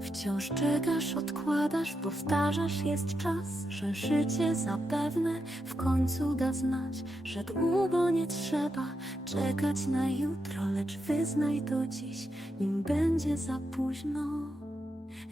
Wciąż czekasz, odkładasz, powtarzasz, jest czas, że życie zapewne w końcu da znać, że długo nie trzeba czekać na jutro, lecz wyznaj to dziś, nim będzie za późno.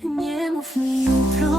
Nie mów mi jutro,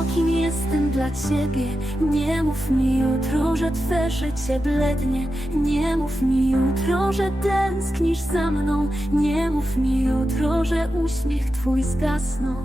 jestem dla ciebie. Nie mów mi jutro, że twe życie blednie. Nie mów mi jutro, że tęsknisz za mną. Nie mów mi jutro, że uśmiech twój zgasnął.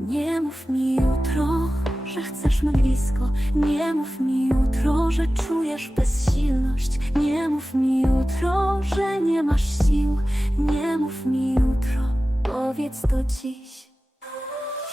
Nie mów mi jutro, że chcesz mnie blisko. Nie mów mi jutro, że czujesz bezsilność. Nie mów mi jutro, że nie masz sił. Nie mów mi jutro, powiedz to dziś.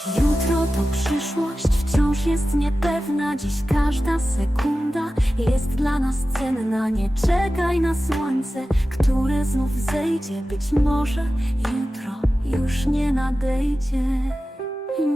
Jutro to przyszłość, wciąż jest niepewna. Dziś każda sekunda jest dla nas cenna. Nie czekaj na słońce, które znów zejdzie. Być może jutro już nie nadejdzie.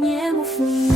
Nie mów mi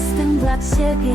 jestem dla ciebie.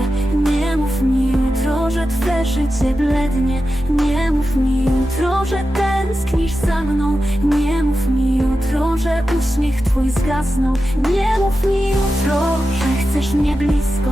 Nie mów mi jutro, że twe życie blednie. Nie mów mi jutro, że tęsknisz za mną. Nie mów mi jutro, że uśmiech twój zgasnął. Nie mów mi jutro, że chcesz mnie blisko.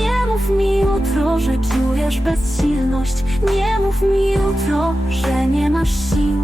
Nie mów mi jutro, że czujesz bezsilność. Nie mów mi jutro, że nie masz sił.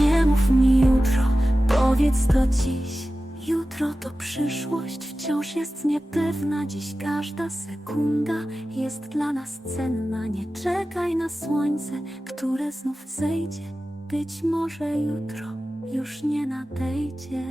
Nie mów mi jutro, powiedz to dziś. Jutro to przyszłość, wciąż jest niepewna. Dziś każda sekunda jest dla nas cenna. Nie czekaj na słońce, które znów zejdzie. Być może jutro już nie nadejdzie.